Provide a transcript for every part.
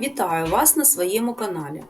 Вітаю вас на своєму каналі.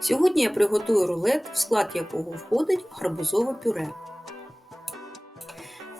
Сьогодні я приготую рулет, в склад якого входить гарбузове пюре.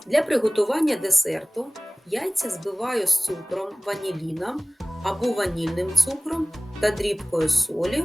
Для приготування десерту яйця збиваю з цукром, ваніліном або ванільним цукром та дрібкою солі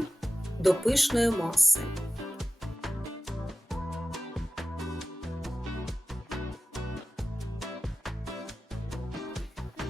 до пишної маси.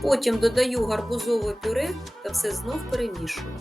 Потім додаю гарбузове пюре та все знов перемішую.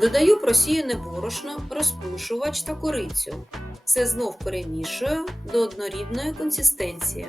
Додаю просіяне борошно, розпушувач та корицю. Все знов перемішую до однорідної консистенції.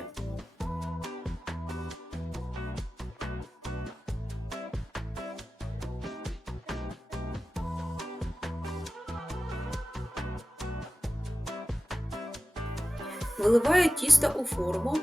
Виливаю тісто у форму,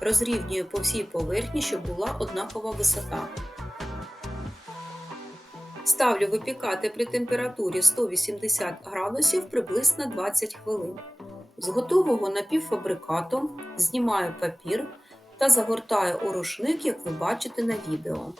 розрівнюю по всій поверхні, щоб була однакова висота. Ставлю випікати при температурі 180 градусів приблизно 20 хвилин. З готового напівфабрикату знімаю папір та загортаю у рушник, як ви бачите на відео.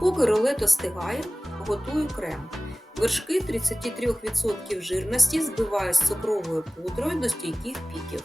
Поки рулет остигає, готую крем. Вершки 33% жирності збиваю з цукровою пудрою до стійких піків.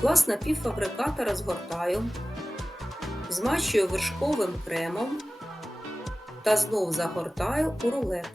Клас напівфабриката розгортаю, змащую вершковим кремом та знов загортаю у рулет.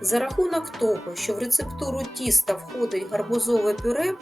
За рахунок того, що в рецептуру тіста входить гарбузове пюре,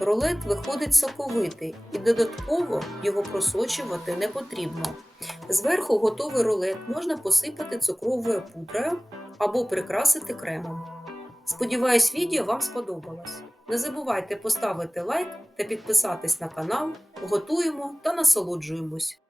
рулет виходить соковитий і додатково його просочувати не потрібно. Зверху готовий рулет можна посипати цукровою пудрою або прикрасити кремом. Сподіваюсь, відео вам сподобалось. Не забувайте поставити лайк та підписатись на канал. Готуємо та насолоджуємось!